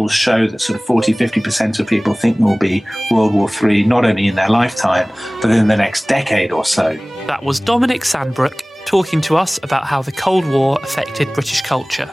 Polls show that sort of 40 50% of people think there will be World War III not only in their lifetime, but in the next decade or so. That was Dominic Sandbrook talking to us about how the Cold War affected British culture.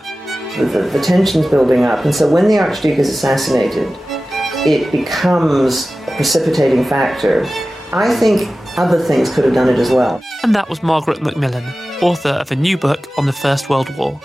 The, the, the tension's building up, and so when the Archduke is assassinated, it becomes a precipitating factor. I think other things could have done it as well. And that was Margaret Macmillan, author of a new book on the First World War.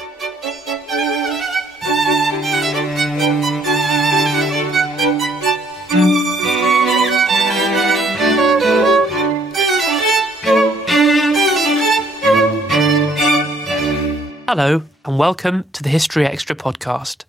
Hello, and welcome to the History Extra podcast.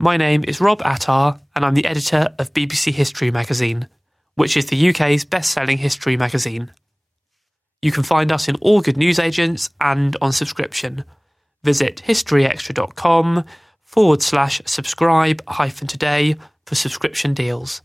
My name is Rob Attar, and I'm the editor of BBC History magazine, which is the UK's best selling history magazine. You can find us in all good newsagents and on subscription. Visit historyextra.com forward slash subscribe hyphen today for subscription deals.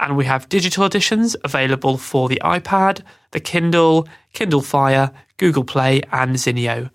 And we have digital editions available for the iPad, the Kindle, Kindle Fire, Google Play, and Zinio.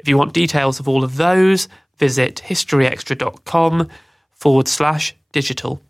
If you want details of all of those, visit historyextra.com forward slash digital.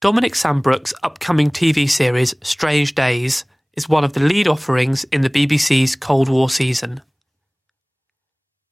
Dominic Sandbrook's upcoming TV series Strange Days is one of the lead offerings in the BBC's Cold War season.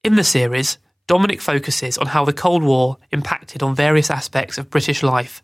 In the series, Dominic focuses on how the Cold War impacted on various aspects of British life,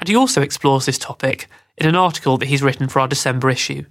and he also explores this topic in an article that he's written for our December issue.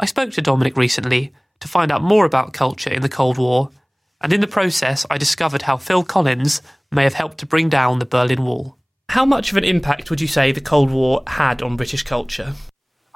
I spoke to Dominic recently to find out more about culture in the Cold War, and in the process, I discovered how Phil Collins may have helped to bring down the Berlin Wall. How much of an impact would you say the Cold War had on British culture?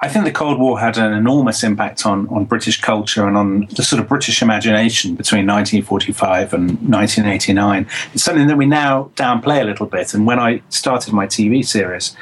I think the Cold War had an enormous impact on, on British culture and on the sort of British imagination between 1945 and 1989. It's something that we now downplay a little bit. And when I started my TV series,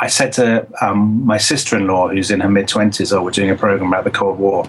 I said to um, my sister in law, who's in her mid 20s, oh, we're doing a program about the Cold War.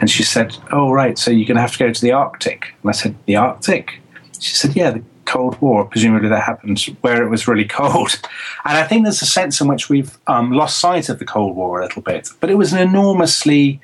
And she said, oh, right, so you're going to have to go to the Arctic. And I said, the Arctic? She said, yeah, the Cold War. Presumably that happened where it was really cold. And I think there's a sense in which we've um, lost sight of the Cold War a little bit. But it was an enormously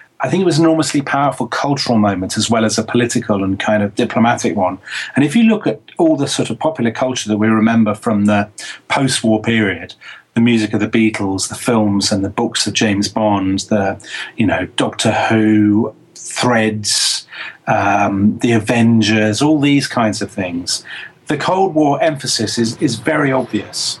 I think it was an enormously powerful cultural moment as well as a political and kind of diplomatic one. And if you look at all the sort of popular culture that we remember from the post war period, the music of the Beatles, the films and the books of James Bond, the you know Doctor Who, Threads, um, the Avengers, all these kinds of things. The Cold War emphasis is is very obvious,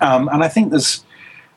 um, and I think there's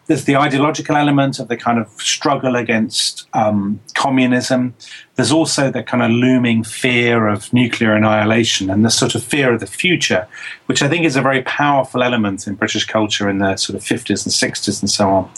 there's the ideological element of the kind of struggle against um, communism. There's also the kind of looming fear of nuclear annihilation and the sort of fear of the future, which I think is a very powerful element in British culture in the sort of 50s and 60s and so on.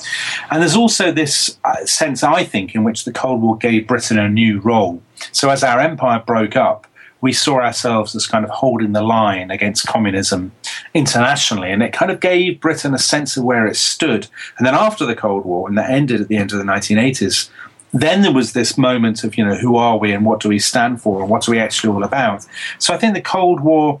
And there's also this uh, sense, I think, in which the Cold War gave Britain a new role. So as our empire broke up, we saw ourselves as kind of holding the line against communism internationally. And it kind of gave Britain a sense of where it stood. And then after the Cold War, and that ended at the end of the 1980s, then there was this moment of, you know, who are we and what do we stand for and what are we actually all about? So I think the Cold War,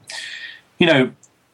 you know,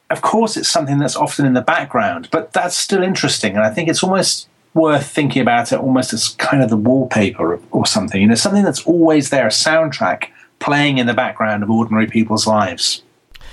of course it's something that's often in the background, but that's still interesting. And I think it's almost worth thinking about it almost as kind of the wallpaper or something, you know, something that's always there, a soundtrack playing in the background of ordinary people's lives.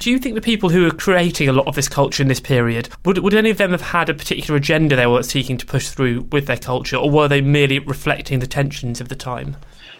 Do you think the people who are creating a lot of this culture in this period would would any of them have had a particular agenda they were seeking to push through with their culture, or were they merely reflecting the tensions of the time?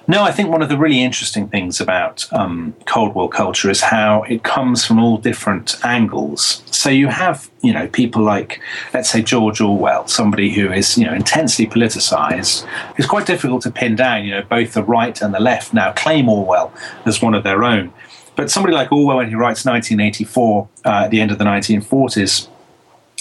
No, I think one of the really interesting things about um, Cold War culture is how it comes from all different angles. So you have, you know, people like, let's say, George Orwell, somebody who is, you know, intensely politicized. It's quite difficult to pin down. You know, both the right and the left now claim Orwell as one of their own. But somebody like Orwell, when he writes 1984 uh, at the end of the 1940s,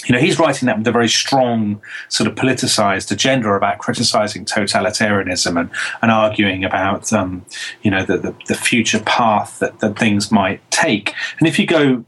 you know, he's writing that with a very strong sort of politicized agenda about criticizing totalitarianism and, and arguing about, um, you know, the, the, the, future path that, that things might take. And if you go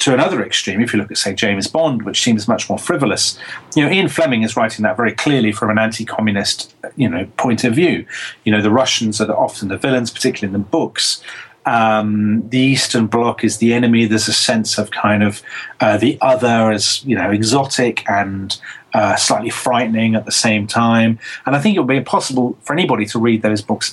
to another extreme, if you look at, say, James Bond, which seems much more frivolous, you know, Ian Fleming is writing that very clearly from an anti-communist, you know, point of view. You know, the Russians are often the villains, particularly in the books um, the Eastern Bloc is the enemy. There's a sense of kind of uh, the other as you know exotic and uh, slightly frightening at the same time. And I think it would be impossible for anybody to read those books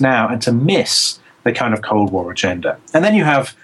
now and to miss the kind of Cold War agenda. And then you have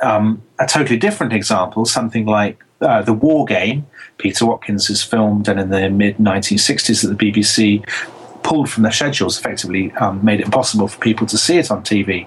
um, a totally different example, something like uh, the War Game. Peter Watkins is filmed, and in the mid 1960s at the BBC, pulled from the schedules, effectively um, made it impossible for people to see it on TV.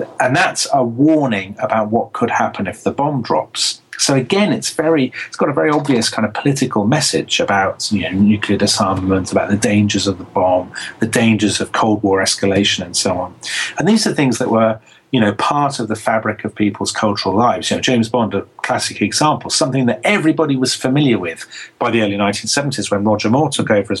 And that's a warning about what could happen if the bomb drops. So again, it's very, it's got a very obvious kind of political message about you know nuclear disarmament, about the dangers of the bomb, the dangers of Cold War escalation, and so on. And these are things that were you know, part of the fabric of people's cultural lives. You know, James Bond, a classic example, something that everybody was familiar with by the early 1970s when Roger Moore took over as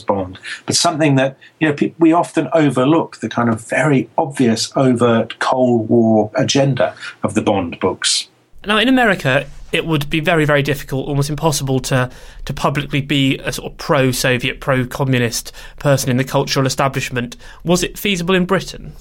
Bond, but something that, you know, we often overlook the kind of very obvious, overt Cold War agenda of the Bond books. Now, in America, it would be very, very difficult, almost impossible to to publicly be a sort of pro-Soviet, pro-communist person in the cultural establishment. Was it feasible in Britain?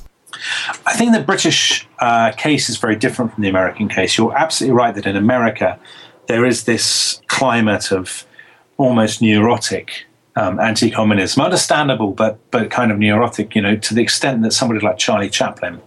I think the British uh, case is very different from the American case. You're absolutely right that in America there is this climate of almost neurotic um, anti-communism, understandable, but but kind of neurotic. You know, to the extent that somebody like Charlie Chaplin,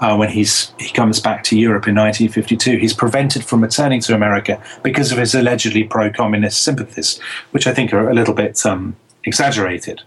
uh, when he's he comes back to Europe in 1952, he's prevented from returning to America because of his allegedly pro-communist sympathies, which I think are a little bit um, exaggerated.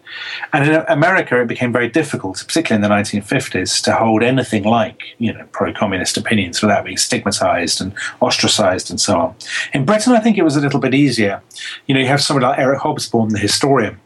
And in America, it became very difficult, particularly in the 1950s, to hold anything like you know pro-communist opinions without being stigmatized and ostracized and so on. In Britain, I think it was a little bit easier. You know, you have somebody like Eric Hobsbawm, the historian,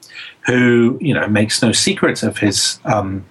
who you know makes no secret of his. Um,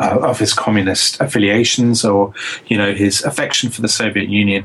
uh, of his communist affiliations or, you know, his affection for the Soviet Union,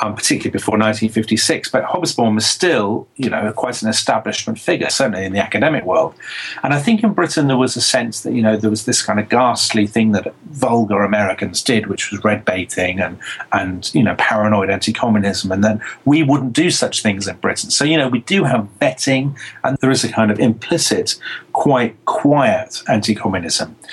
um, particularly before 1956. But Hobsbawm was still, you know, quite an establishment figure, certainly in the academic world. And I think in Britain there was a sense that, you know, there was this kind of ghastly thing that vulgar Americans did, which was red baiting and, and you know, paranoid anti communism. And then we wouldn't do such things in Britain. So, you know, we do have vetting, and there is a kind of implicit, quite quiet anti communism.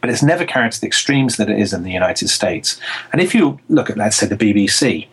But it's never carried to the extremes that it is in the United States. And if you look at, let's say, the BBC,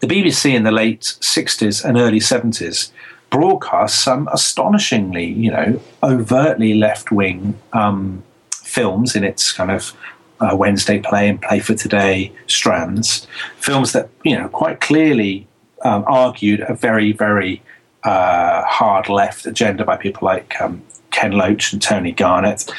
the BBC in the late 60s and early 70s broadcast some astonishingly, you know, overtly left wing um, films in its kind of uh, Wednesday Play and Play for Today strands, films that, you know, quite clearly um, argued a very, very uh, hard left agenda by people like um, Ken Loach and Tony Garnett.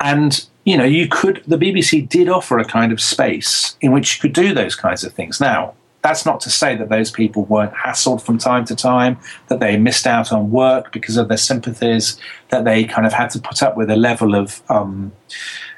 And you know, you could, the BBC did offer a kind of space in which you could do those kinds of things. Now, that's not to say that those people weren't hassled from time to time, that they missed out on work because of their sympathies, that they kind of had to put up with a level of, um,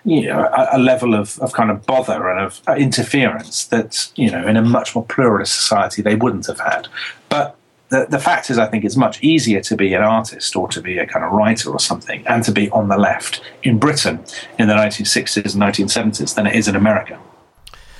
you know, a, a, level of, of kind of bother and of uh, interference that, you know, in a much more pluralist society they wouldn't have had. But the, the fact is, I think it's much easier to be an artist or to be a kind of writer or something and to be on the left in Britain in the 1960s and 1970s than it is in America.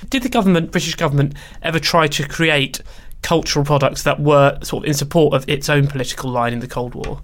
Did the government, British government, ever try to create cultural products that were sort of in support of its own political line in the Cold War?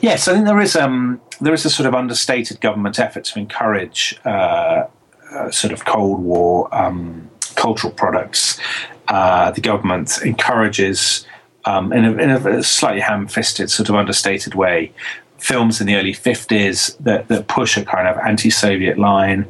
Yes, I think there is um, there is a sort of understated government effort to encourage uh, uh, sort of Cold War um, cultural products. Uh, the government encourages, um, in, a, in, a, slightly ham-fisted, sort of understated way, films in the early 50s that, that push a kind of anti-Soviet line.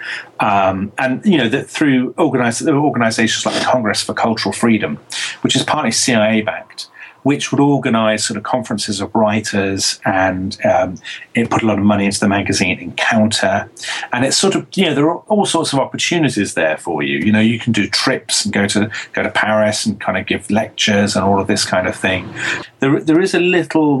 Um, and, you know, that through organizations like the Congress for Cultural Freedom, which is partly CIA backed, which would organise sort of conferences of writers, and um, it put a lot of money into the magazine Encounter, and it's sort of you know there are all sorts of opportunities there for you. You know, you can do trips and go to go to Paris and kind of give lectures and all of this kind of thing. There there is a little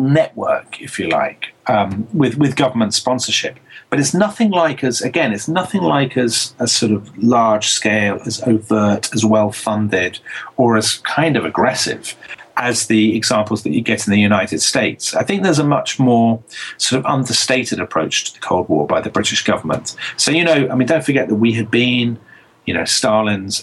network, if you like, um, with with government sponsorship. But it's nothing like as again, it's nothing like as as sort of large scale, as overt, as well funded, or as kind of aggressive as the examples that you get in the United States. I think there's a much more sort of understated approach to the Cold War by the British government. So, you know, I mean, don't forget that we had been, you know, Stalin's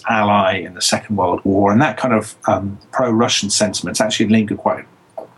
ally in the Second World War, and that kind of um, pro Russian sentiments actually lingered quite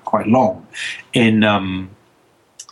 quite long in. Um,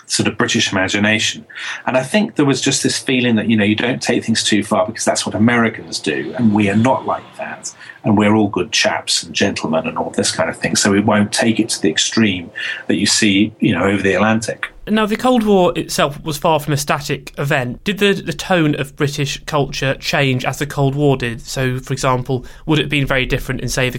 sort of British imagination. And I think there was just this feeling that, you know, you don't take things too far because that's what Americans do, and we are not like that. And we're all good chaps and gentlemen and all this kind of thing. So we won't take it to the extreme that you see, you know, over the Atlantic. Now, the Cold War itself was far from a static event. Did the, the tone of British culture change as the Cold War did? So, for example, would it have been very different in, say, the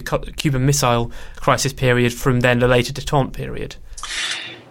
Cuban Missile Crisis period from then the later detente period?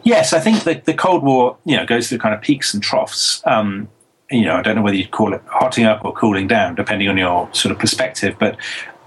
Yes, I think the, the Cold War, you know, goes through kind of peaks and troughs. Um, you know, I don't know whether you'd call it hotting up or cooling down, depending on your sort of perspective. But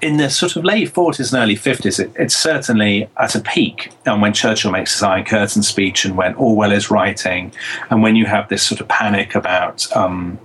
in the sort of late 40s and early 50s, it, it's certainly at a peak. And when Churchill makes his Iron Curtain speech, and when Orwell is writing, and when you have this sort of panic about, um,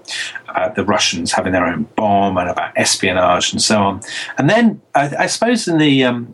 about the Russians having their own bomb and about espionage and so on. And then I, I suppose in the um,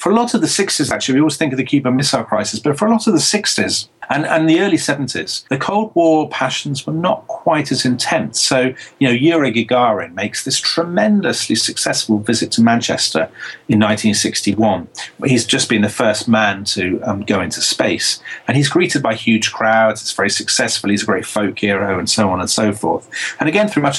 for a lot of the 60s, actually, we always think of the Cuban Missile Crisis, but for a lot of the 60s and, and the early 70s, the Cold War passions were not quite as intense. So, you know, Yuri Gagarin makes this tremendously successful visit to Manchester in 1961. He's just been the first man to um, go into space, and he's greeted by huge crowds. It's very successful. He's a great folk hero, and so on and so forth. And again, through much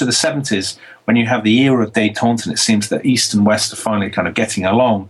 of the 70s, when you have the era of detente, and it seems that East and West are finally kind of getting along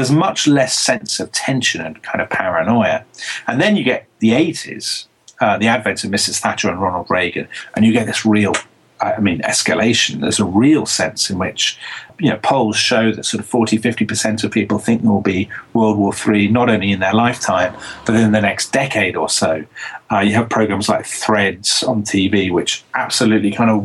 there's much less sense of tension and kind of paranoia. And then you get the 80s, uh, the advent of Mrs. Thatcher and Ronald Reagan, and you get this real, I mean, escalation. There's a real sense in which, you know, polls show that sort of 40, 50% of people think there will be World War III not only in their lifetime, but in the next decade or so. Uh, you have programs like Threads on TV, which absolutely kind of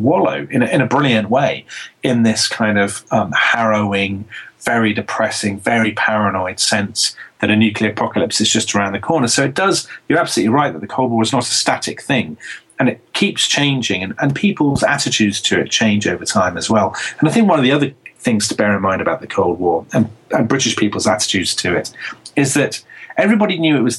wallow in a, in a brilliant way in this kind of um, harrowing, very depressing, very paranoid sense that a nuclear apocalypse is just around the corner. So it does, you're absolutely right that the Cold War is not a static thing. And it keeps changing, and, and people's attitudes to it change over time as well. And I think one of the other things to bear in mind about the Cold War and, and British people's attitudes to it is that everybody knew it was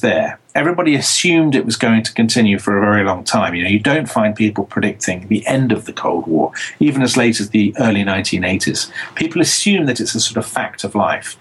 there. Everybody assumed it was going to continue for a very long time. You know, you don't find people predicting the end of the Cold War, even as late as the early 1980s. People assume that it's a sort of fact of life.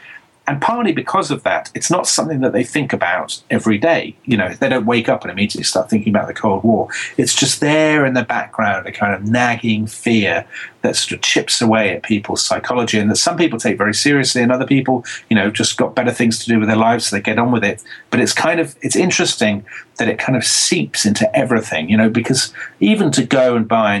And partly because of that, it's not something that they think about every day. You know, they don't wake up and immediately start thinking about the Cold War. It's just there in the background, a kind of nagging fear that sort of chips away at people's psychology and that some people take very seriously and other people, you know, just got better things to do with their lives, so they get on with it. But it's kind of, it's interesting that it kind of seeps into everything, you know, because even to go and buy a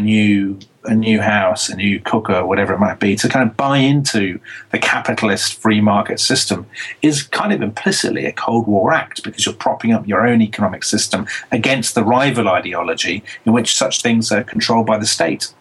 new a new house, a new cooker, whatever it might be, to kind of buy into the capitalist free market system is kind of implicitly a Cold War act because you're propping up your own economic system against the rival ideology in which such things are controlled by the state.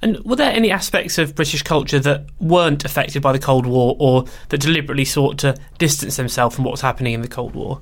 And were there any aspects of British culture that weren't affected by the Cold War or that deliberately sought to distance themselves from what was happening in the Cold War?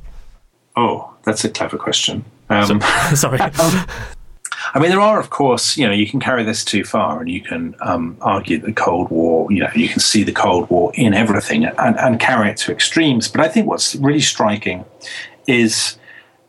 Oh, that's a clever question. Um, so, sorry. Um, I mean, there are, of course, you know, you can carry this too far and you can um, argue the Cold War, you know, you can see the Cold War in everything and, and carry it to extremes. But I think what's really striking is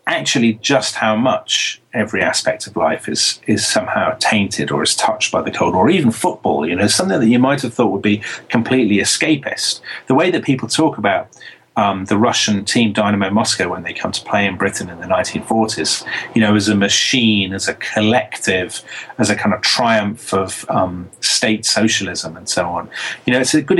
actually just how much every aspect of life is is somehow tainted or is touched by the Cold War, even football, you know, something that you might have thought would be completely escapist. The way that people talk about um, the Russian team Dynamo Moscow when they come to play in Britain in the 1940s, you know, as a machine, as a collective, as a kind of triumph of um, state socialism and so on. You know, it's a good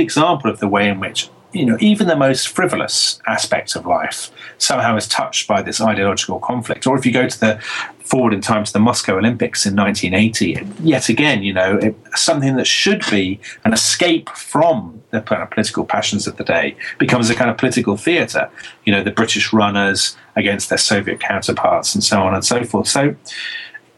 example of the way in which you know, even the most frivolous aspects of life somehow is touched by this ideological conflict. Or if you go to the forward in time to the Moscow Olympics in 1980, yet again, you know, it, something that should be an escape from the kind of political passions of the day becomes a kind of political theatre. You know, the British runners against their Soviet counterparts and so on and so forth. So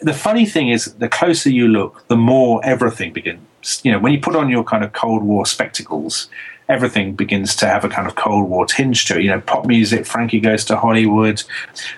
the funny thing is, the closer you look, the more everything begins. You know, when you put on your kind of Cold War spectacles, everything begins to have a kind of Cold War tinge to it. You know, pop music, Frankie Goes to Hollywood,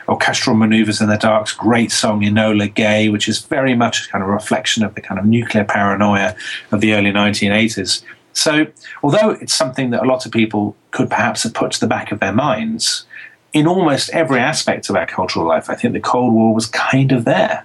Orchestral Maneuvers in the Dark's great song Enola Gay, which is very much a kind of reflection of the kind of nuclear paranoia of the early 1980s. So, although it's something that a lot of people could perhaps have put to the back of their minds, in almost every aspect of our cultural life, I think the Cold War was kind of there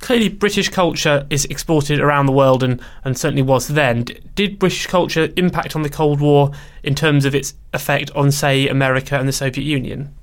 clearly British culture is exported around the world and, and certainly was then. Did British culture impact on the Cold War in terms of its effect on, say, America and the Soviet Union?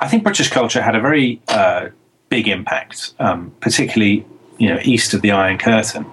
I think British culture had a very uh, big impact, um, particularly you know east of the Iron Curtain,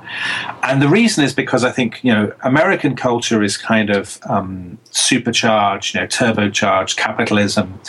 and the reason is because I think you know American culture is kind of um, supercharged, you know, turbocharged capitalism,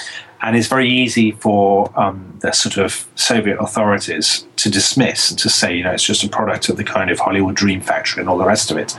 and it's very easy for um, the sort of Soviet authorities to dismiss and to say, you know, it's just a product of the kind of Hollywood dream factory and all the rest of it.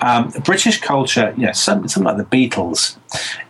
Um, British culture, you know, some, something like the Beatles,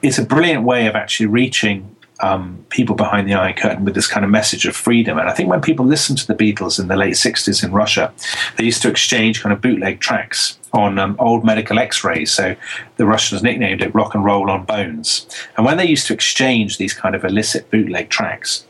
is a brilliant way of actually reaching um, people behind the Iron Curtain with this kind of message of freedom. And I think when people listened to the Beatles in the late 60s in Russia, they used to exchange kind of bootleg tracks on um, old medical x rays. So the Russians nicknamed it rock and roll on bones. And when they used to exchange these kind of illicit bootleg tracks,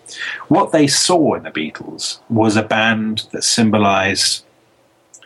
what they saw in the Beatles was a band that symbolized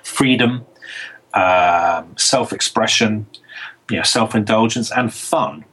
freedom, um, self expression, you know, self indulgence, and fun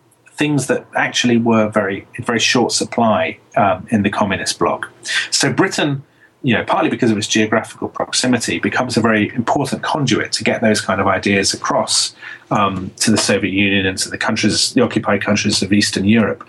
things that actually were very very short supply um, in the communist bloc. So Britain, you know, partly because of its geographical proximity, becomes a very important conduit to get those kind of ideas across um, to the Soviet Union and to the countries, the occupied countries of Eastern Europe.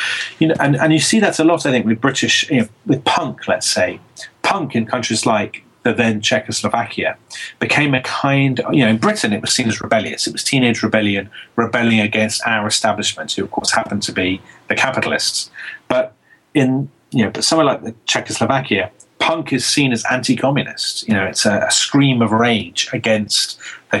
You know, and, and you see that a lot, I think, with British, you know, with punk, let's say, punk in countries like the then Czechoslovakia became a kind, you know, in Britain it was seen as rebellious. It was teenage rebellion, rebelling against our establishment, who of course happened to be the capitalists. But in, you know, but somewhere like the Czechoslovakia, punk is seen as anti-communist. You know, it's a, a scream of rage against the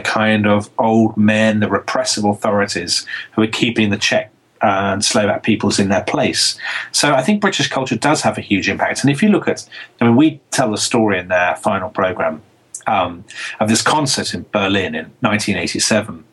kind of old men, the repressive authorities who are keeping the Czech and Slovak peoples in their place. So I think British culture does have a huge impact. And if you look at, I mean, we tell the story in their final program um, of this concert in Berlin in 1987.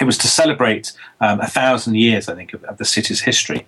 It was to celebrate um, a thousand years, I think, of, of, the city's history.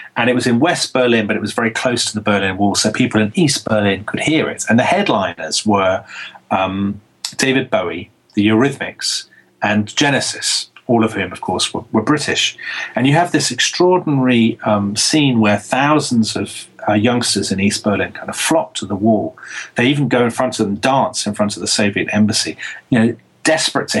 And it was in West Berlin, but it was very close to the Berlin Wall, so people in East Berlin could hear it. And the headliners were um, David Bowie, the Eurythmics, and Genesis all of whom, of course, were, were British. And you have this extraordinary um, scene where thousands of uh, youngsters in East Berlin kind of flock to the wall. They even go in front of them, dance in front of the Soviet embassy, you know, desperate to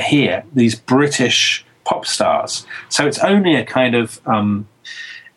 hear these British pop stars. So it's only a kind of um,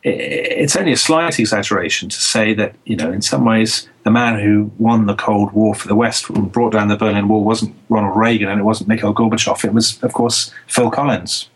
it's only a slight exaggeration to say that you know in some ways the man who won the Cold War for the West and brought down the Berlin Wall wasn't Ronald Reagan and it wasn't Mikhail Gorbachev. It was, of course, Phil Collins.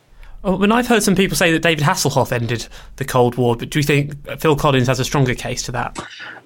Well, when I've heard some people say that David Hasselhoff ended the Cold War, but do you think Phil Collins has a stronger case to that?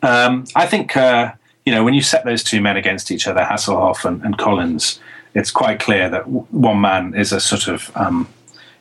Um, I think uh, you know when you set those two men against each other, Hasselhoff and, and Collins, it's quite clear that one man is a sort of um,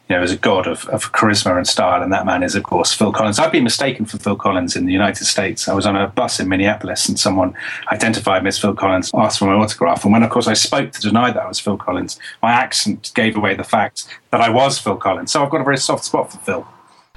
you know, as a god of, of charisma and style, and that man is, of course, Phil Collins. I've been mistaken for Phil Collins in the United States. I was on a bus in Minneapolis, and someone identified me as Phil Collins, asked for my autograph, and when, of course, I spoke to deny that I was Phil Collins, my accent gave away the fact that I was Phil Collins. So I've got a very soft spot for Phil.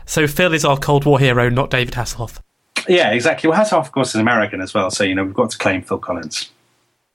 So Phil is our Cold War hero, not David Hasselhoff. Yeah, exactly. Well, Hasselhoff, of course, is American as well, so you know we've got to claim Phil Collins.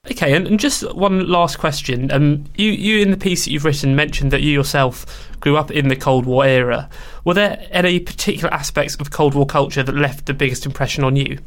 Okay, and, and just one last question. Um, you, you in the piece that you've written mentioned that you yourself grew up in the Cold War era. Were there any particular aspects of Cold War culture that left the biggest impression on you?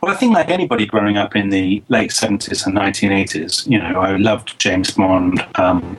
Well, I think like anybody growing up in the late seventies and nineteen eighties, you know, I loved James Bond. Um,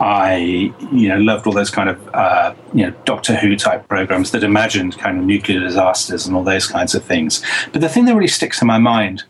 I, you know, loved all those kind of, uh, you know, Doctor Who type programs that imagined kind of nuclear disasters and all those kinds of things. But the thing that really sticks in my mind,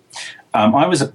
um, I was a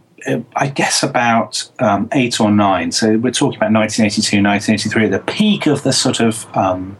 I guess about um, eight or nine. So we're talking about 1982, 1983, the peak of the sort of um,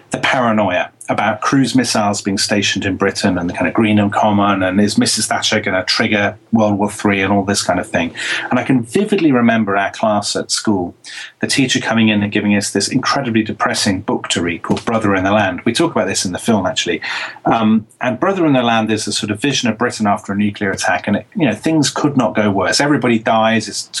the paranoia about cruise missiles being stationed in Britain and the kind of Greenham Common and is Mrs. Thatcher going to trigger World War III and all this kind of thing. And I can vividly remember our class at school, the teacher coming in and giving us this incredibly depressing book to read called Brother in the Land. We talk about this in the film actually. Um, and Brother in the Land is a sort of vision of Britain after a nuclear attack, and it, you know things could not go worse. Everybody dies. It's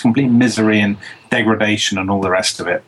complete misery and degradation and all the rest of it.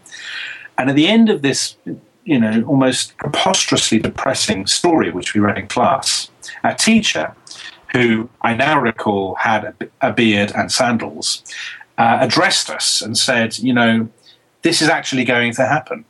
And at the end of this you know, almost preposterously depressing story which we read in class. Our teacher, who I now recall had a, a beard and sandals, uh, addressed us and said, you know, this is actually going to happen.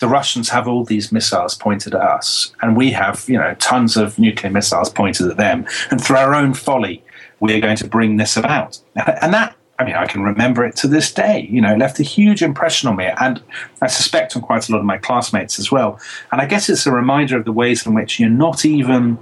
The Russians have all these missiles pointed at us, and we have, you know, tons of nuclear missiles pointed at them. And through our own folly, we are going to bring this about. And that I mean, I can remember it to this day. You know, it left a huge impression on me, and I suspect on quite a lot of my classmates as well. And I guess it's a reminder of the ways in which you're not even,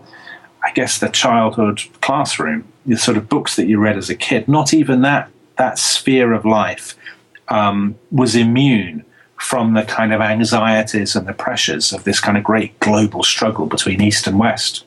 I guess, the childhood classroom, the sort of books that you read as a kid, not even that that sphere of life um, was immune from the kind of anxieties and the pressures of this kind of great global struggle between East and West.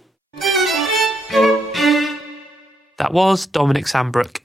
That was Dominic Sandbrook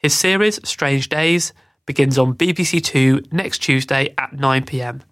his series, Strange Days, begins on BBC Two next Tuesday at 9pm.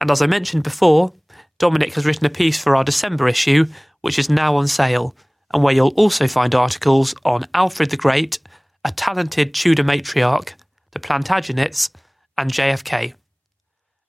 And as I mentioned before, Dominic has written a piece for our December issue, which is now on sale, and where you'll also find articles on Alfred the Great, a talented Tudor matriarch, the Plantagenets, and JFK.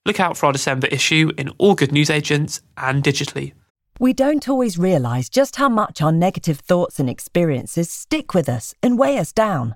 Look out for our December issue in all good newsagents and digitally. We don't always realise just how much our negative thoughts and experiences stick with us and weigh us down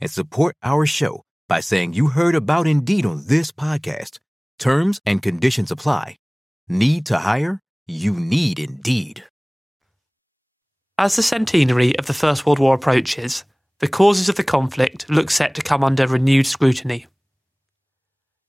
and support our show by saying you heard about Indeed on this podcast. Terms and conditions apply. Need to hire? You need Indeed. As the centenary of the First World War approaches, the causes of the conflict look set to come under renewed scrutiny.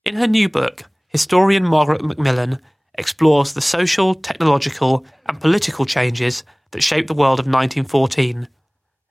In her new book, historian Margaret Macmillan explores the social, technological, and political changes that shaped the world of 1914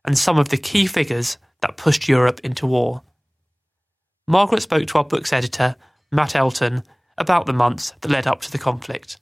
and some of the key figures that pushed Europe into war. Margaret spoke to our book's editor, Matt Elton, about the months that led up to the conflict.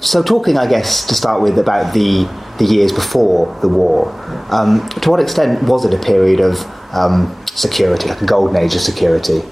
So, talking, I guess, to start with, about the, the years before the war, um, to what extent was it a period of um, security, like a golden age of security?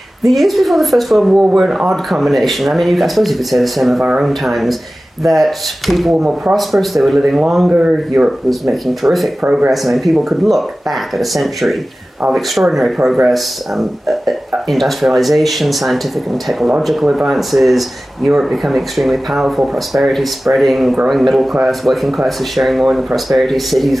The years before the First World War were an odd combination. I mean, I suppose you could say the same of our own times that people were more prosperous, they were living longer, Europe was making terrific progress. I mean, people could look back at a century of extraordinary progress, um, uh, uh, industrialization, scientific and technological advances, Europe becoming extremely powerful, prosperity spreading, growing middle class, working classes sharing more in the prosperity, cities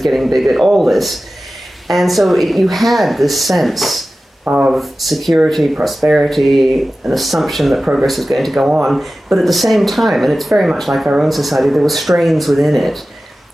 getting bigger, all this. And so it, you had this sense of security, prosperity, an assumption that progress was going to go on. But at the same time, and it's very much like our own society, there were strains within it.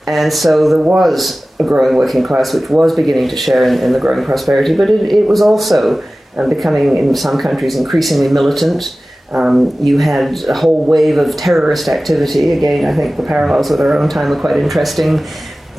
And so there was a growing working class which was beginning to share in, in the growing prosperity, but it, it was also um, becoming, in some countries, increasingly militant. Um, you had a whole wave of terrorist activity. Again, I think the parallels with our own time are quite interesting.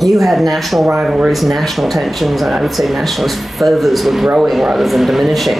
You had national rivalries, national tensions, and I would say nationalist fervours were growing rather than diminishing.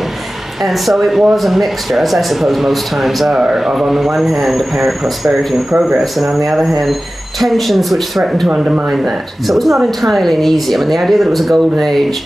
And so it was a mixture, as I suppose most times are, of on the one hand apparent prosperity and progress, and on the other hand tensions which threatened to undermine that. So it was not entirely an easy. I mean, the idea that it was a golden age,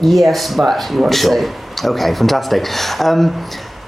yes, but you want Sure. to say. Okay, fantastic. Um,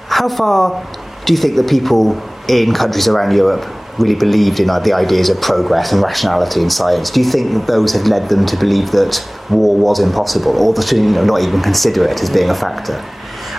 how far do you think that people in countries around Europe really believed in the ideas of progress and rationality in science? Do you think that those had led them to believe that war was impossible, or to you know, not even consider it as being a factor?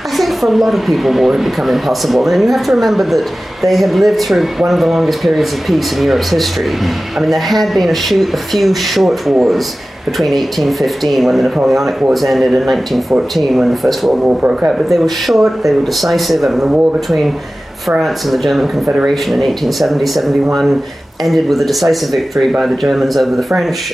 I think for a lot of people, war had become impossible. And you have to remember that they had lived through one of the longest periods of peace in Europe's history. Mm. I mean, there had been a, shoot, a few short wars between 1815, when the Napoleonic Wars ended, and 1914, when the First World War broke out. But they were short, they were decisive. I mean, the war between France and the German Confederation in 1870 71 ended with a decisive victory by the Germans over the French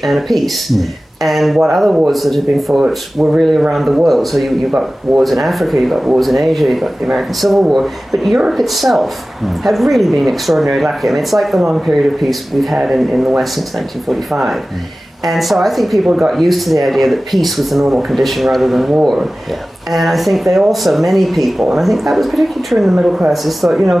and a peace. Hmm. And what other wars that had been fought were really around the world. So you, you've got wars in Africa, you've got wars in Asia, you've got the American Civil War. But Europe itself hmm. had really been extraordinarily lucky. I mean, it's like the long period of peace we've had in, in the West since 1945. Hmm. And so I think people got used to the idea that peace was the normal condition rather than war. Yeah. And I think they also, many people, and I think that was particularly true in the middle classes, thought, you know,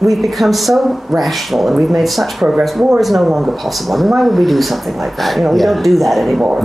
we've become so rational and we've made such progress, war is no longer possible. I mean, why would we do something like that? You know, we Yeah. don't do that anymore.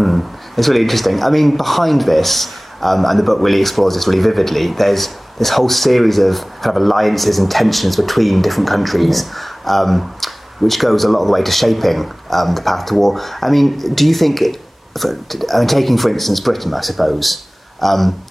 It's really interesting. I mean, behind this, um, and the book really explores this really vividly, there's this whole series of kind of alliances and tensions between different countries, um, which goes a lot of the way to shaping um, the path to war. I mean, do you think, for, I mean, taking for instance Britain, I suppose, um,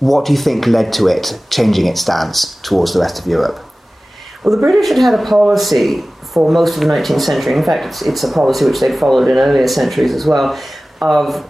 what do you think led to it changing its stance towards the rest of Europe? Well, the British had had a policy for most of the 19th century. In fact, it's, it's a policy which they'd followed in earlier centuries as well, of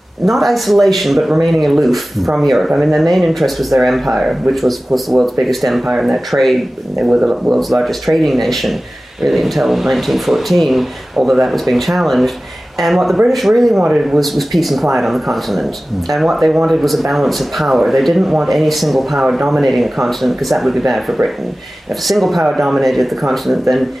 not isolation but remaining aloof from Europe. I mean, their main interest was their empire, which was, of course, the world's biggest empire, and their trade. They were the world's largest trading nation, really, until 1914, although that was being challenged. And what the British really wanted was, was peace and quiet on the continent. Hmm. And what they wanted was a balance of power. They didn't want any single power dominating a continent because that would be bad for Britain. If a single power dominated the continent, then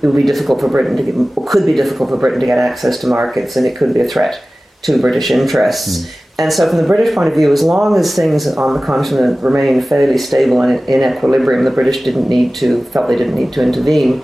it would be difficult for Britain to get, or could be difficult for Britain to get access to markets, and it could be a threat to British interests. Hmm. And so, from the British point of view, as long as things on the continent remained fairly stable and in equilibrium, the British didn't need to, felt they didn't need to intervene.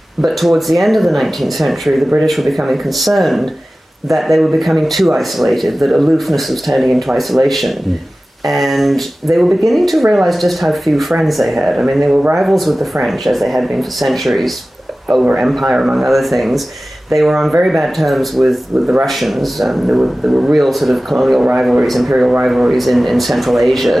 But towards the end of the 19th century, the British were becoming concerned that they were becoming too isolated, that aloofness was turning into isolation. And they were beginning to realize just how few friends they had. I mean, they were rivals with the French, as they had been for centuries, over empire, among other things. They were on very bad terms with, with the Russians. Um, there, were, there were real sort of colonial rivalries, imperial rivalries in, in Central Asia,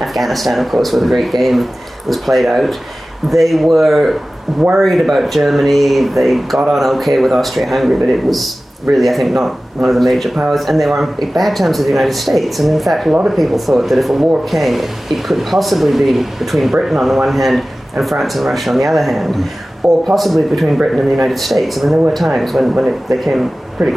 Afghanistan, of course, where the great game was played out. They were worried about Germany. They got on okay with Austria Hungary, but it was really, I think, not one of the major powers. And they were on bad terms with the United States. And in fact, a lot of people thought that if a war came, it could possibly be between Britain on the one hand and France and Russia on the other hand, mm. or possibly between Britain and the United States. I mean, there were times when, when it, they came pretty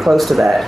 close to that.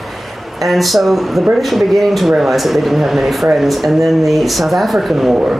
And so the British were beginning to realize that they didn't have many friends. And then the South African War,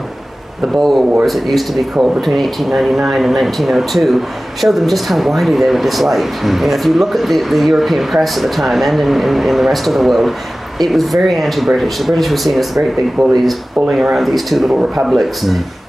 the Boer Wars, it used to be called, between 1899 and 1902, showed them just how widely they were disliked. You know, if you look at the, the European press at the time and in, in, in the rest of the world, it was very anti-British. The British were seen as the great big bullies bullying around these two little republics.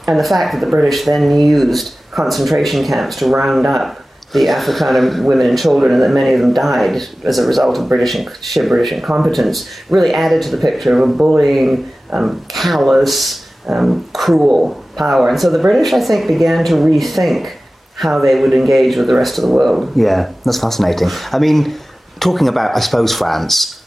And the fact that the British then used concentration camps to round up the Afrikaner women and children, and that many of them died as a result of British and sheer British incompetence, really added to the picture of a bullying, um, callous, um, cruel power. And so the British, I think, began to rethink how they would engage with the rest of the world. Yeah, that's fascinating. I mean, talking about, I suppose, France,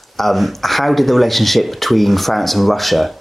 um, how did the relationship between France and Russia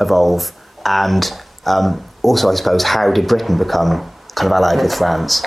evolve? And um, also, I suppose, how did Britain become kind of allied with France?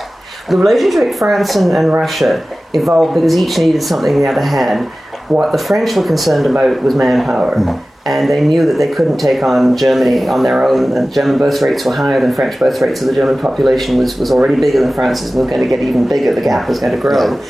The relationship between France and, and Russia evolved because each needed something the other had. What the French were concerned about was manpower. And they knew that they couldn't take on Germany on their own. The German birth rates were higher than French birth rates, so the German population was, was already bigger than France's and was going to get even bigger. The gap was going to grow.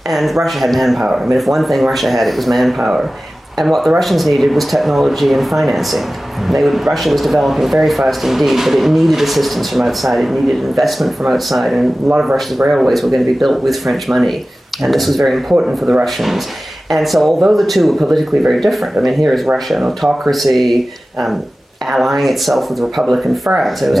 And Russia had manpower. I mean, if one thing Russia had, it was manpower. And what the Russians needed was technology and financing. Hmm. They would, Russia was developing very fast indeed, but it needed assistance from outside. It needed investment from outside, and a lot of Russia's railways were going to be built with French money. And this hmm. was very important for the Russians. And so, although the two were politically very different, I mean, here is Russia, an autocracy, um, allying itself with Republican France. It was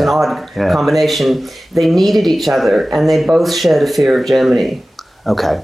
an odd Yeah. combination. They needed each other, and they both shared a fear of Germany. Okay.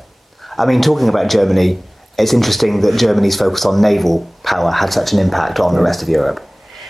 I mean, talking about Germany, it's interesting that Germany's focus on naval power had such an impact on the rest of Europe.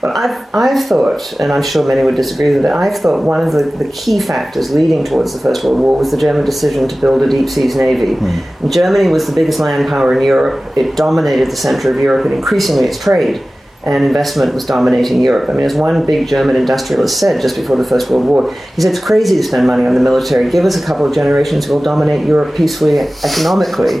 Well, I've, I've thought, and I'm sure many would disagree with it, I've thought one of the, the key factors leading towards the First World War was the German decision to build a deep seas navy. Hmm. Germany was the biggest land power in Europe. It dominated the center of Europe, and increasingly its trade and investment was dominating Europe. I mean, as one big German industrialist said just before the First World War, he said, It's crazy to spend money on the military. Give us a couple of generations, we'll dominate Europe peacefully economically,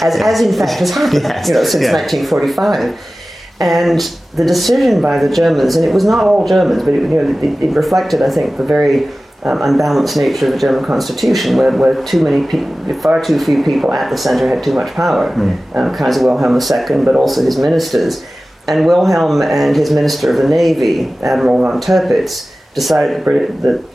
as, as in fact has happened Yes. you know, since Yeah. 1945. And the decision by the Germans, and it was not all Germans, but it, you know, it, it reflected, I think, the very um, unbalanced nature of the German constitution, where, where too many, pe- far too few people at the centre had too much power. Um, Kaiser Wilhelm II, but also his ministers. And Wilhelm and his minister of the navy, Admiral von Tirpitz, decided that, Brit- that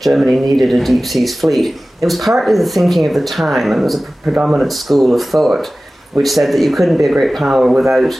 Germany needed a deep seas fleet. It was partly the thinking of the time, and there was a predominant school of thought which said that you couldn't be a great power without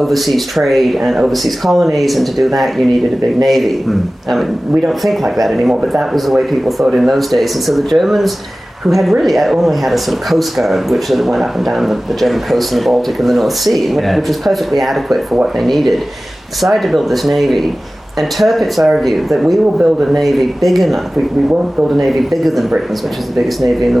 overseas trade and overseas colonies, and to do that you needed a big navy. Hmm. I mean, we don't think like that anymore, but that was the way people thought in those days. And so the Germans, who had really uh, only had a sort of coast guard, which sort of went up and down the, the German coast and the Baltic and the North Sea, which, Yeah. which was perfectly adequate for what they needed, decided to build this navy. And Tirpitz argued that we will build a navy big enough. We, we won't build a navy bigger than Britain's, which is the biggest navy in the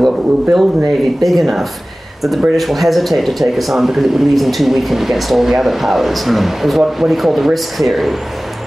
world, but we'll build a navy big enough that the British will hesitate to take us on because it would leave them too weakened against all the other powers. Hmm. It was what, what he called the risk theory.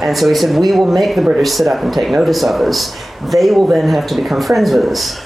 And so he said, we will make the British sit up and take notice of us. They will then have to become friends with us.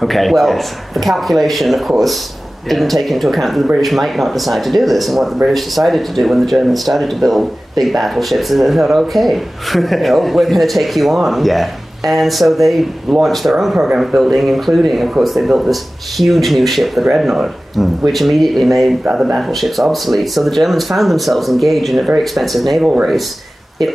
Okay. Well, the calculation, of course, didn't take into account that the British might not decide to do this. And what the British decided to do when the Germans started to build big battleships is they thought, okay, you know, we're going to take you on. Yeah. And so they launched their own program of building, including, of course, they built this huge new ship, the Dreadnought, hmm. which immediately made other battleships obsolete. So the Germans found themselves engaged in a very expensive naval race. It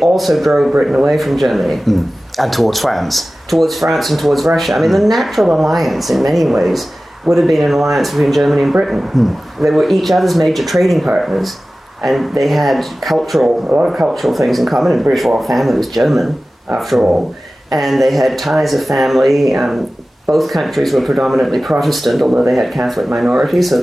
also drove Britain away from Germany hmm. And towards France. towards France and towards Russia. I mean, the hmm. natural alliance, in many ways, would have been an alliance between Germany and Britain. They were each other's major trading partners, and they had cultural, a lot of cultural things in common. And the British royal family was German, after all, and they had ties of family. Um, both countries were predominantly Protestant, although they had Catholic minorities, so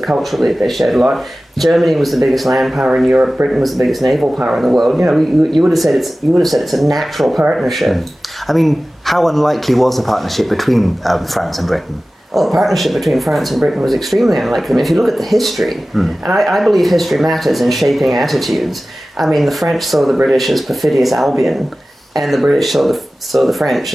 culturally they shared a lot. Germany was the biggest land power in Europe. Britain was the biggest naval power in the world. You know, you, you would have said it's you would have said it's a natural partnership. I mean, how unlikely was the partnership between um, France and Britain? Well, the partnership between France and Britain was extremely unlikely. I mean, if you look at the history, and I, I believe history matters in shaping attitudes. I mean, the French saw the British as perfidious Albion, and the British saw the saw the French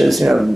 as you know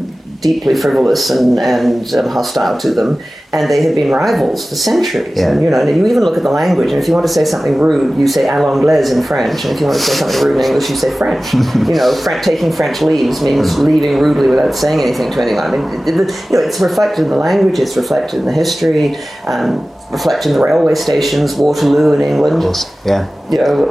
deeply frivolous and and um, hostile to them. And they had been rivals for centuries. Yeah. And, you know, and you even look at the language. And if you want to say something rude, you say à l'anglaise in French. And if you want to say something rude in English, you say French. you know, taking French leaves means leaving rudely without saying anything to anyone. I mean, it, it- you know, it's reflected in the language. It's reflected in the history. Um, reflected in the railway stations, Waterloo in England. Yeah. you know,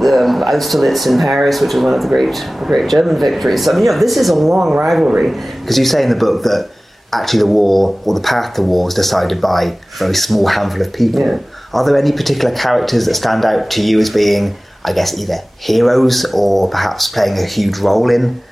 the Austerlitz in Paris, which was one of the great, the great German victories. So, you know, this is a long rivalry. Because you say in the book that actually the war or the path to war was decided by a very small handful of people. Yeah. Are there any particular characters that stand out to you as being, I guess, either heroes or perhaps playing a huge role in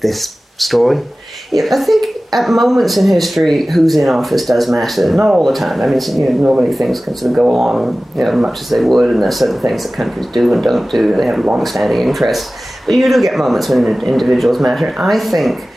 this story? Yeah, I think at moments in history, who's in office does matter. Not all the time. I mean, you know, normally things can sort of go along, you know, much as they would, and there's certain things that countries do and don't do. They have long-standing interests, but you do get moments when individuals matter. I think,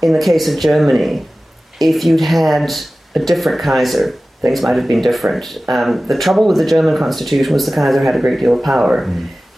in the case of Germany, if you'd had a different Kaiser, things might have been different. Um, the trouble with the German constitution was the Kaiser had a great deal of power.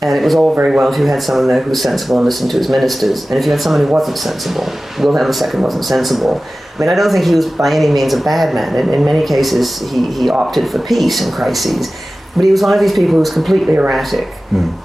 And it was all very well if you had someone there who was sensible and listened to his ministers. And if you had someone who wasn't sensible, Wilhelm II wasn't sensible. I mean, I don't think he was by any means a bad man. In, in many cases, he, he opted for peace in crises. But he was one of these people who was completely erratic.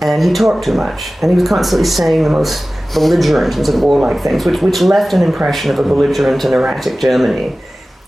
And he talked too much. And he was constantly saying the most belligerent and sort of warlike things, which, which left an impression of a belligerent and erratic Germany.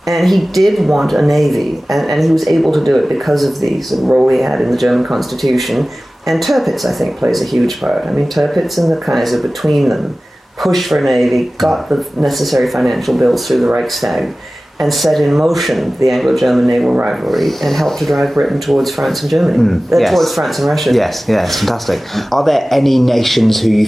And he did want a navy, and, and he was able to do it because of the sort of role he had in the German constitution. And Tirpitz, I think, plays a huge part. I mean, Tirpitz and the Kaiser, between them, pushed for a navy, got the necessary financial bills through the Reichstag, and set in motion the Anglo-German naval rivalry and helped to drive Britain towards France and Germany, Mm, uh, yes. towards France and Russia. Yes, yes, fantastic. Are there any nations who you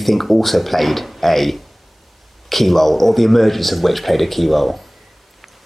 think also played a key role, or the emergence of which played a key role?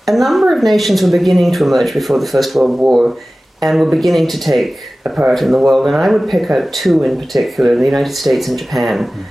A number of nations were beginning to emerge before the First World War and were beginning to take a part in the world, and I would pick out two in particular the United States and Japan.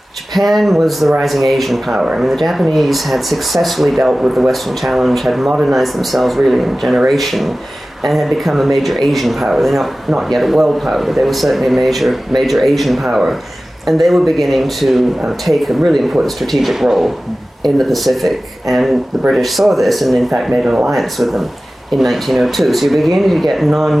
Japan was the rising Asian power. I mean, the Japanese had successfully dealt with the Western challenge, had modernized themselves really in a generation, and had become a major Asian power. They're not, not yet a world power, but they were certainly a major, major Asian power. And they were beginning to um, take a really important strategic role in the Pacific. And the British saw this and, in fact, made an alliance with them in 1902. So you're beginning to get non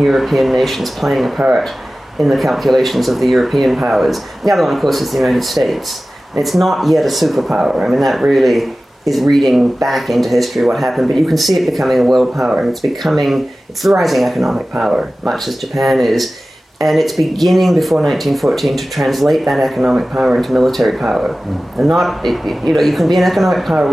European nations playing a part in the calculations of the European powers. The other one, of course, is the United States. It's not yet a superpower. I mean, that really is reading back into history what happened, but you can see it becoming a world power, and it's becoming, it's the rising economic power, much as Japan is. And it's beginning before 1914 to translate that economic power into military power. Hmm. And not, you know, you can be an economic power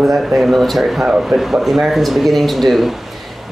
without being a military power, but what the Americans are beginning to do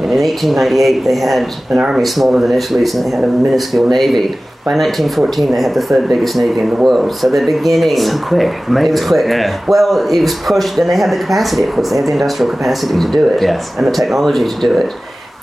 I mean, in 1898, they had an army smaller than Italy's and they had a minuscule navy. By 1914, they had the third biggest navy in the world. So they're beginning. So quick, amazing. It was quick. Yeah. Well, it was pushed, and they had the capacity, of course. They had the industrial capacity to do it, Yes. and the technology to do it.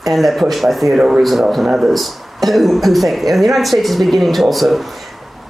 And they're pushed by Theodore Roosevelt and others who, who think. And the United States is beginning to also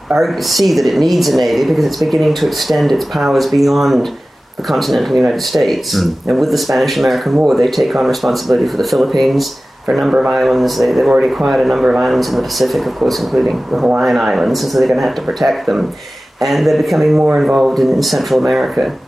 argue, see that it needs a navy because it's beginning to extend its powers beyond the continental United States. Hmm. And with the Spanish American War, they take on responsibility for the Philippines, for a number of islands. They, they've already acquired a number of islands in the Pacific, of course, including the Hawaiian Islands, and so they're going to have to protect them. And they're becoming more involved in, in Central America.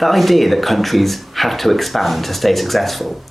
That idea that countries have to expand to stay successful.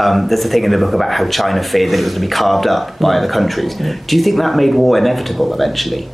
Um, there's a thing in the book about how China feared that it was going to be carved up by other countries. Do you think that made war inevitable eventually?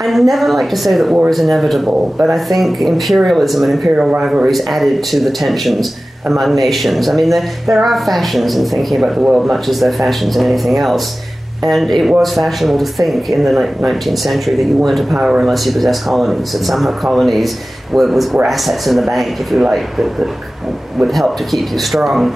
I never like to say that war is inevitable, but I think imperialism and imperial rivalries added to the tensions among nations. I mean, there, there are fashions in thinking about the world, much as there are fashions in anything else. And it was fashionable to think in the 19th century that you weren't a power unless you possessed colonies, that somehow colonies were, were assets in the bank, if you like, that, that would help to keep you strong.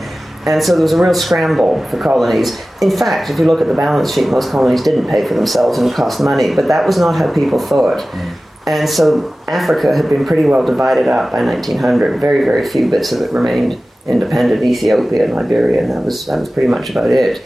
And so there was a real scramble for colonies. In fact, if you look at the balance sheet, most colonies didn't pay for themselves and cost money, but that was not how people thought. Mm. And so Africa had been pretty well divided up by 1900. Very, very few bits of it remained independent. Ethiopia and Liberia, and that was that was pretty much about it.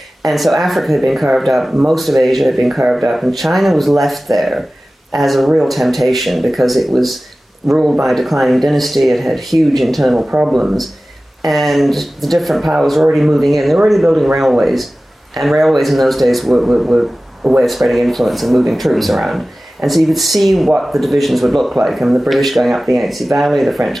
And so Africa had been carved up. Most of Asia had been carved up, and China was left there as a real temptation because it was ruled by a declining dynasty. It had huge internal problems, and the different powers were already moving in. They were already building railways, and railways in those days were, were, were a way of spreading influence and moving troops around. And so you could see what the divisions would look like. I mean, the British going up the Yangtze Valley, the French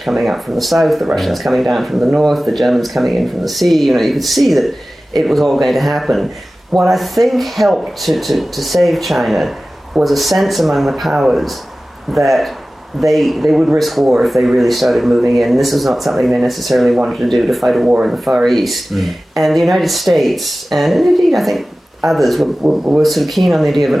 coming up from the south, the Russians coming down from the north, the Germans coming in from the sea. You know, you could see that it was all going to happen. What I think helped to, to, to save China was a sense among the powers that they they would risk war if they really started moving in. This was not something they necessarily wanted to do to fight a war in the Far East. Mm. And the United States, and indeed I think others, were, were, were sort of keen on the idea of an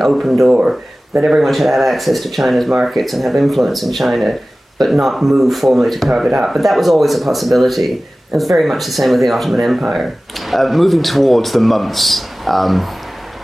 open door, that everyone should have access to China's markets and have influence in China, but not move formally to carve it up. But that was always a possibility. It was very much the same with the Ottoman Empire. Uh, moving towards the months um,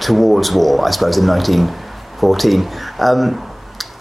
towards war, I suppose, in 1914. Um,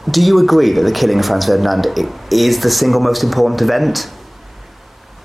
do you agree that the killing of Franz Ferdinand is the single most important event?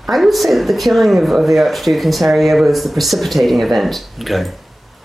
I would say that the killing of, of the Archduke in Sarajevo is the precipitating event. Okay.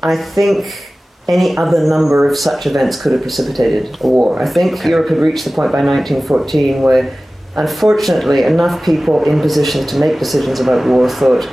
I think any other number of such events could have precipitated a war. I think Europe had reached the point by 1914 where, unfortunately, enough people in positions to make decisions about war thought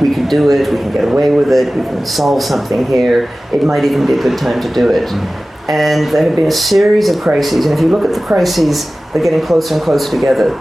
we can do it, we can get away with it, we can solve something here, it might even be a good time to do it. Mm. And there have been a series of crises, and if you look at the crises, they're getting closer and closer together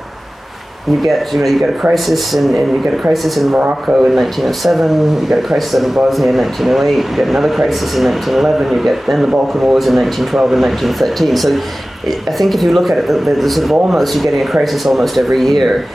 you get you know you get a crisis in, you get a crisis in Morocco in 1907 you get a crisis in Bosnia in 1908 you get another crisis in 1911 you get then the Balkan Wars in 1912 and 1913 so I think if you look at it the, the, the sort of almost you're getting a crisis almost every year.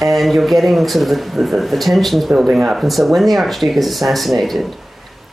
And you're getting sort of the, the, the tensions building up. And so when the Archduke is assassinated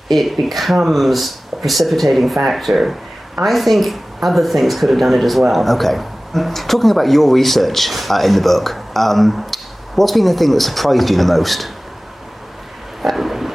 it becomes a precipitating factor. I think other things could have done it as well. Okay. Talking about your research uh, in the book, um, what's been the thing that surprised you the most?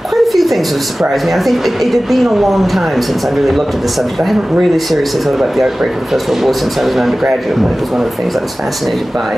quite a few things have surprised me. I think it, it, had been a long time since I really looked at the subject. I haven't really seriously thought about the outbreak of the First World War since I was an undergraduate, but it was one of the things I was fascinated by.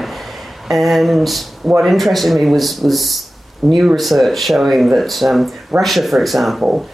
And what interested me was, was new research showing that um, Russia, for example,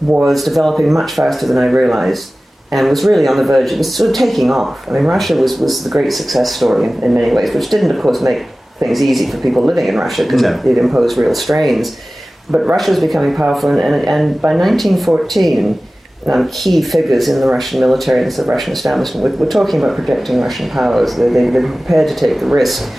was developing much faster than I realized and was really on the verge, it was sort of taking off. I mean, Russia was, was the great success story in, in many ways, which didn't, of course, make things easy for people living in Russia because no. it, it, imposed real strains. But Russia was becoming powerful, and, and, and by 1914, um, key figures in the Russian military and the Russian establishment were, were talking about protecting Russian powers. They, they, were prepared to take the risk.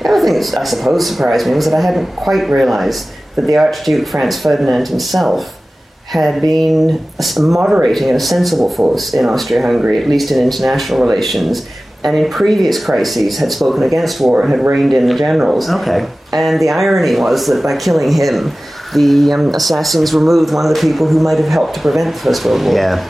The other thing that I suppose surprised me was that I hadn't quite realized that the Archduke Franz Ferdinand himself had been moderating and a sensible force in Austria-Hungary, at least in international relations, and in previous crises had spoken against war and had reined in the generals. Okay. And the irony was that by killing him, the um, assassins removed one of the people who might have helped to prevent the First World War. Yeah.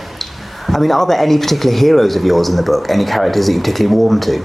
I mean, are there any particular heroes of yours in the book? Any characters that you particularly warm to?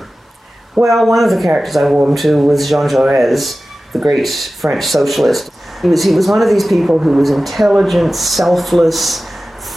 Well, one of the characters I warmed to was Jean Jaurès, the great French socialist. He was, he was one of these people who was intelligent, selfless,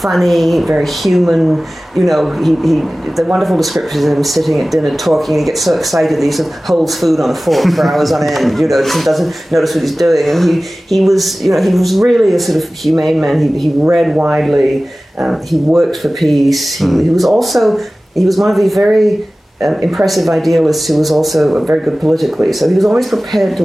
funny, very human. You know, he, he the wonderful descriptions of him sitting at dinner talking. He gets so excited that he sort of holds food on a fork for hours on end. You know, doesn't notice what he's doing. And he he was you know he was really a sort of humane man. He he read widely. Um, he worked for peace. He, mm. he was also he was one of these very um, impressive idealists who was also very good politically. So he was always prepared to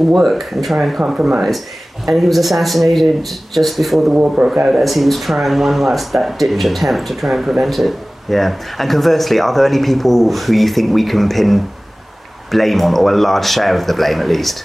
work and try and compromise. And he was assassinated just before the war broke out as he was trying one last that ditch mm. attempt to try and prevent it. Yeah. And conversely, are there any people who you think we can pin blame on, or a large share of the blame at least?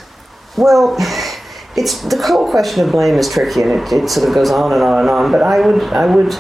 Well, it's the whole question of blame is tricky, and it, it sort of goes on and on and on. But I would I would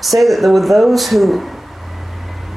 say that there were those who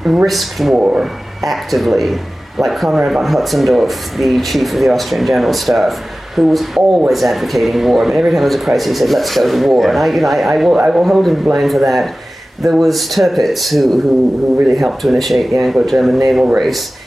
risked war actively, like Konrad von Hötzendorf, the chief of the Austrian General Staff, who was always advocating war. I mean, every time there was a crisis, he said, "Let's go to war," and I, you know, I, I, will, I will hold him to blame for that. There was Tirpitz, who, who, who really helped to initiate the Anglo-German naval race.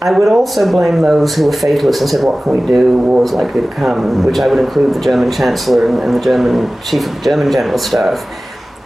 I would also blame those who were fatalists and said, "What can we do? War's likely to come," mm-hmm. which I would include the German Chancellor and, and the German chief of the German General Staff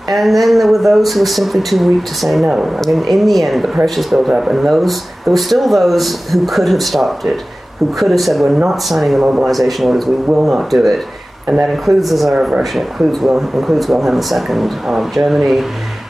and then there were those who were simply too weak to say no. I mean, in the end, the pressures built up, and those there were still those who could have stopped it, who could have said, "We're not signing the mobilization orders. We will not do it." And that includes the Tsar of Russia, includes Wil- includes Wilhelm II of Germany,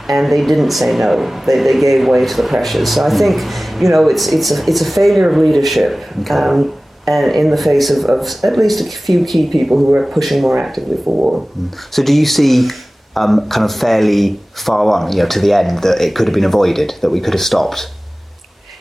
and they didn't say no. They, they gave way to the pressures. So I hmm. think, you know, it's it's a, it's a failure of leadership. Okay. Um, and in the face of, of, at least a few key people who were pushing more actively for war. Hmm. So, do you see um, kind of fairly far on, you know, to the end that it could have been avoided, that we could have stopped.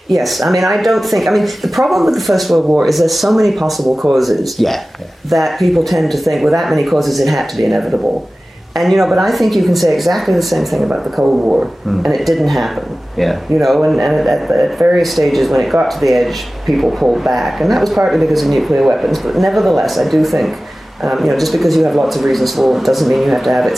Yes, I mean, I don't think. I mean, the problem with the First World War is there's so many possible causes. Yeah, yeah. That people tend to think, with that many causes, it had to be inevitable. And you know, but I think you can say exactly the same thing about the Cold War, mm. and it didn't happen. Yeah. You know, and, and at, at, various stages, when it got to the edge, people pulled back, and that was partly because of nuclear weapons. But nevertheless, I do think um, you know, just because you have lots of reasons for it doesn't mean you have to have it.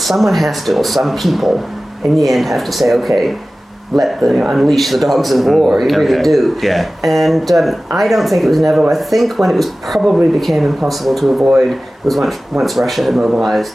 Someone has to, or some people, in the end, have to say, okay, let the you know, unleash the dogs of war. You okay. really do. Yeah. And um, I don't think it was inevitable. I think when it was probably became impossible to avoid was once once Russia had mobilized.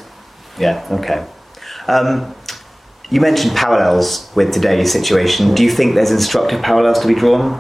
Yeah. Okay. Um, you mentioned parallels with today's situation. Do you think there's instructive parallels to be drawn?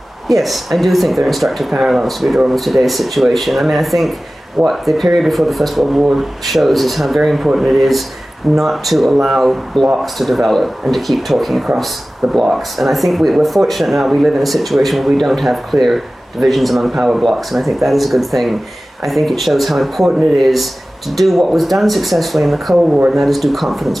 Yes, I do think there are instructive parallels to be drawn with today's situation. I mean, I think what the period before the First World War shows is how very important it is not to allow blocks to develop and to keep talking across the blocks. And I think we, are fortunate now, we live in a situation where we don't have clear divisions among power blocks, and I think that is a good thing. I think it shows how important it is to do what was done successfully in the Cold War, and that is do confidence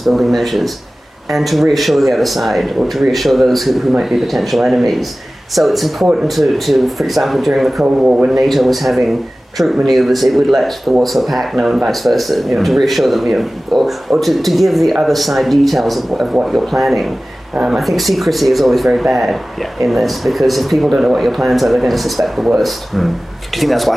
building measures and to reassure the other side or to reassure those who, who might be potential enemies. So it's important to, to, for example, during the Cold War when NATO was having troop maneuvers, it would let the Warsaw Pact know and vice versa, you know, mm to reassure them, you know, or, or to, to give the other side details of, of what you're planning. Um, I think secrecy is always very bad yeah. in this because if people don't know what your plans are, they're going to suspect the worst. Mm. Do you think that's what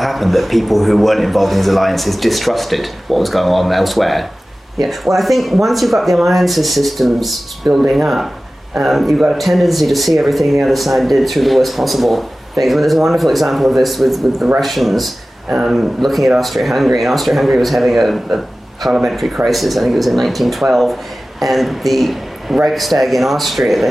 happened? That people who weren't involved in these alliances distrusted what was going on elsewhere? Yeah, well, I think once you've got the alliances systems building up, um, you've got a tendency to see everything the other side did through the worst possible things. I mean, there's a wonderful example of this with, with the Russians um, looking at Austria-Hungary, and Austria-Hungary was having a, a parliamentary crisis. I think it was in 1912, and the Reichstag in Austria, they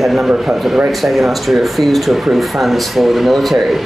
had a number of pubs, but the Reichstag in Austria refused to approve funds for the military.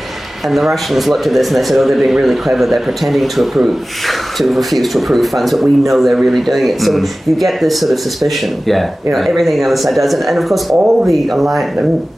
And the Russians looked at this and they said, "Oh, they're being really clever. They're pretending to approve, to refuse to approve funds, but we know they're really doing it." So you get this sort of suspicion. Yeah, You know, yeah. everything the other side does, and, and of course, all the alliance. I mean,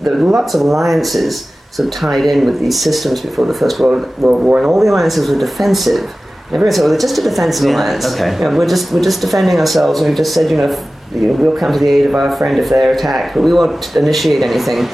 there are lots of alliances sort of tied in with these systems before the First World, World War, and all the alliances were defensive. And Everyone said, "Well, they're just a defensive Yeah, alliance. okay. You know, we're just we're just defending ourselves, and we've just said, you know, if, you know, we'll come to the aid of our friend if they're attacked, but we won't initiate anything."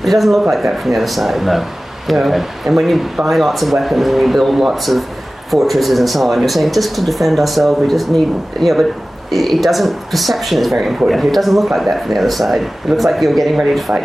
But it doesn't look like that from the other side. No. You know, Okay. and when you buy lots of weapons and you build lots of fortresses and so on, you're saying just to defend ourselves, we just need, you know, but it it doesn't, perception is very important. It doesn't look like that from the other side. It looks like you're getting ready to fight.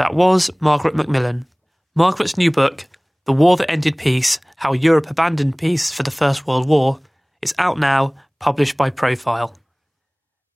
That was Margaret Macmillan. Margaret's new book, The War That Ended Peace How Europe Abandoned Peace for the First World War, is out now, published by Profile.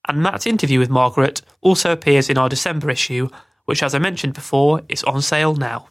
And Matt's interview with Margaret also appears in our December issue, which, as I mentioned before, is on sale now.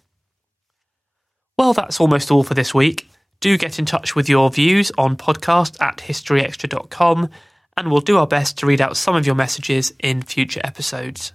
Well, that's almost all for this week. Do get in touch with your views on podcast at historyextra.com, and we'll do our best to read out some of your messages in future episodes.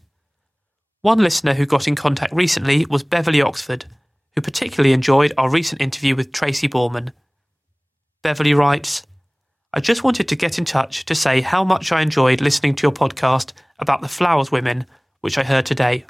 One listener who got in contact recently was Beverly Oxford, who particularly enjoyed our recent interview with Tracy Borman. Beverly writes, I just wanted to get in touch to say how much I enjoyed listening to your podcast about the Flowers women, which I heard today.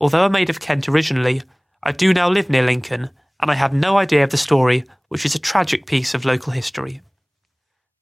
Although a maid of Kent originally, I do now live near Lincoln, and I have no idea of the story, which is a tragic piece of local history.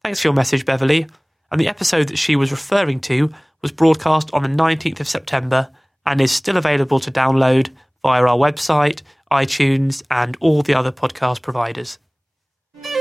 Thanks for your message, Beverly. And the episode that she was referring to was broadcast on the 19th of September and is still available to download via our website, iTunes, and all the other podcast providers.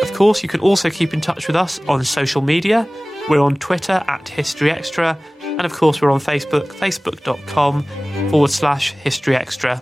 Of course, you can also keep in touch with us on social media. We're on Twitter at History Extra, and of course, we're on Facebook, facebook.com forward slash History Extra.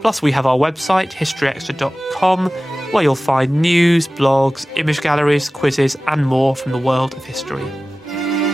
Plus, we have our website, historyextra.com, where you'll find news, blogs, image galleries, quizzes, and more from the world of history.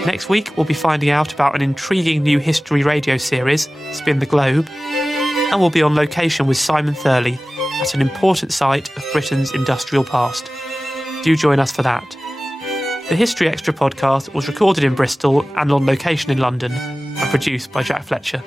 Next week, we'll be finding out about an intriguing new history radio series, Spin the Globe, and we'll be on location with Simon Thurley at an important site of Britain's industrial past. Do join us for that. The History Extra podcast was recorded in Bristol and on location in London, and produced by Jack Fletcher.